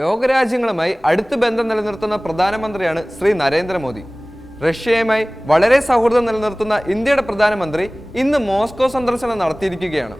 ലോകരാജ്യങ്ങളുമായി അടുത്ത ബന്ധം നിലനിർത്തുന്ന പ്രധാനമന്ത്രിയാണ് ശ്രീ നരേന്ദ്രമോദി. റഷ്യയുമായി വളരെ സൗഹൃദം നിലനിർത്തുന്ന ഇന്ത്യയുടെ പ്രധാനമന്ത്രി ഇന്ന് മോസ്കോ സന്ദർശനം നടത്തിയിരിക്കുകയാണ്.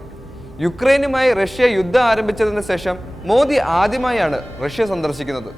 യുക്രൈനുമായി റഷ്യ യുദ്ധം ആരംഭിച്ചതിന് ശേഷം മോദി ആദ്യമായാണ് റഷ്യ സന്ദർശിക്കുന്നത്.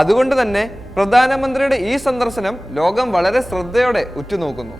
അതുകൊണ്ട് തന്നെ പ്രധാനമന്ത്രിയുടെ ഈ സന്ദർശനം ലോകം വളരെ ശ്രദ്ധയോടെ ഉറ്റുനോക്കുന്നു.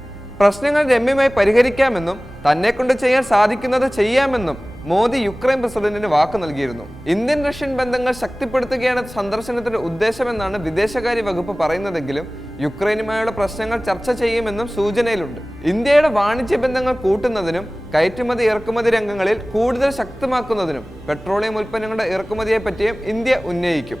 പ്രശ്നങ്ങൾ രമ്യമായി പരിഹരിക്കാമെന്നും തന്നെ കൊണ്ട് ചെയ്യാൻ സാധിക്കുന്നത് ചെയ്യാമെന്നും മോദി യുക്രൈൻ പ്രസിഡന്റിന് വാക്ക് നൽകിയിരുന്നു. ഇന്ത്യൻ റഷ്യൻ ബന്ധങ്ങൾ ശക്തിപ്പെടുത്തുകയാണ് സന്ദർശനത്തിന്റെ ഉദ്ദേശമെന്നാണ് വിദേശകാര്യ വകുപ്പ് പറയുന്നതെങ്കിലും യുക്രൈനുമായുള്ള പ്രശ്നങ്ങൾ ചർച്ച ചെയ്യുമെന്നും സൂചനയിലുണ്ട്. ഇന്ത്യയുടെ വാണിജ്യ ബന്ധങ്ങൾ കൂട്ടുന്നതിനും കയറ്റുമതി ഇറക്കുമതി രംഗങ്ങളിൽ കൂടുതൽ ശക്തമാക്കുന്നതിനും പെട്രോളിയം ഉൽപ്പന്നങ്ങളുടെ ഇറക്കുമതിയെ പറ്റിയും ഇന്ത്യ ഉന്നയിക്കും.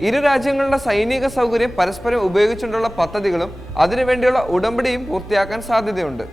ഇരു രാജ്യങ്ങളുടെ സൈനിക സൗകര്യം പരസ്പരം ഉപയോഗിച്ചുകൊണ്ടുള്ള പദ്ധതികളും അതിനുവേണ്ടിയുള്ള ഉടമ്പടിയും പൂർത്തിയാക്കാൻ സാധ്യതയുണ്ട്.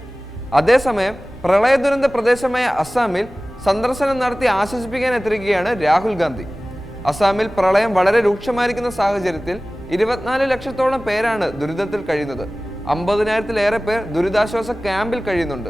അതേസമയം പ്രളയ ദുരന്ത പ്രദേശമായ അസാമിൽ സന്ദർശനം നടത്തി ആശ്വസിപ്പിക്കാൻ എത്തിരിക്കുകയാണ് രാഹുൽ ഗാന്ധി. അസാമിൽ പ്രളയം വളരെ രൂക്ഷമായിരിക്കുന്ന സാഹചര്യത്തിൽ ഇരുപത്തിനാല് ലക്ഷത്തോളം പേരാണ് ദുരിതത്തിൽ കഴിയുന്നത്. അമ്പതിനായിരത്തിലേറെ പേർ ദുരിതാശ്വാസ ക്യാമ്പിൽ കഴിയുന്നുണ്ട്.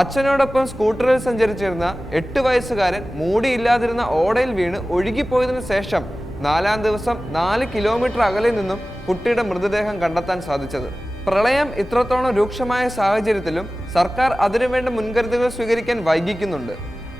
അച്ഛനോടൊപ്പം സ്കൂട്ടറിൽ സഞ്ചരിച്ചിരുന്ന എട്ട് വയസ്സുകാരൻ മൂടിയില്ലാതിരുന്ന ഓടയിൽ വീണ് ഒഴുകിപ്പോയതിനു ശേഷം നാലാം ദിവസം നാല് കിലോമീറ്റർ അകലെ നിന്നും കുട്ടിയുടെ മൃതദേഹം കണ്ടെത്താൻ സാധിച്ചത്. പ്രളയം ഇത്രത്തോളം രൂക്ഷമായ സാഹചര്യത്തിലും സർക്കാർ അതിനുവേണ്ട മുൻകരുതലുകൾ സ്വീകരിക്കാൻ വൈകിക്കുന്നുണ്ട്.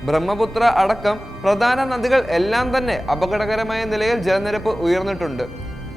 ബ്രഹ്മപുത്ര അടക്കം പ്രധാന നദികൾ എല്ലാം തന്നെ അപകടകരമായ നിലയിൽ ജലനിരപ്പ് ഉയർന്നിട്ടുണ്ട്.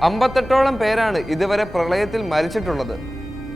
അമ്പത്തെട്ടോളം പേരാണ് ഇതുവരെ പ്രളയത്തിൽ മരിച്ചിട്ടുള്ളത്.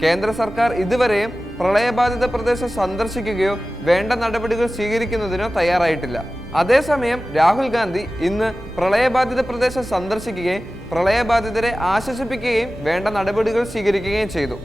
കേന്ദ്ര സർക്കാർ ഇതുവരെയും പ്രളയബാധിത പ്രദേശം സന്ദർശിക്കുകയോ വേണ്ട നടപടികൾ സ്വീകരിക്കുന്നതിനോ തയ്യാറായിട്ടില്ല. അതേസമയം രാഹുൽ ഗാന്ധി ഇന്ന് പ്രളയബാധിത പ്രദേശം സന്ദർശിക്കുകയും പ്രളയബാധിതരെ ആശ്വസിപ്പിക്കുകയും വേണ്ട നടപടികൾ സ്വീകരിക്കുകയും ചെയ്തു.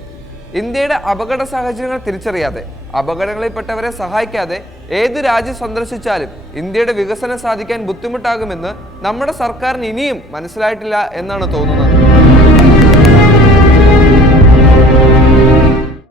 ഇന്ത്യയുടെ അപകട സാഹചര്യങ്ങൾ തിരിച്ചറിയാതെ അപകടങ്ങളിൽപ്പെട്ടവരെ സഹായിക്കാതെ ഏത് രാജ്യം സന്ദർശിച്ചാലും ഇന്ത്യയുടെ വികസനം സാധിക്കാൻ ബുദ്ധിമുട്ടാകുമെന്ന് നമ്മുടെ സർക്കാരിന് ഇനിയും മനസ്സിലായിട്ടില്ല എന്നാണ് തോന്നുന്നത്.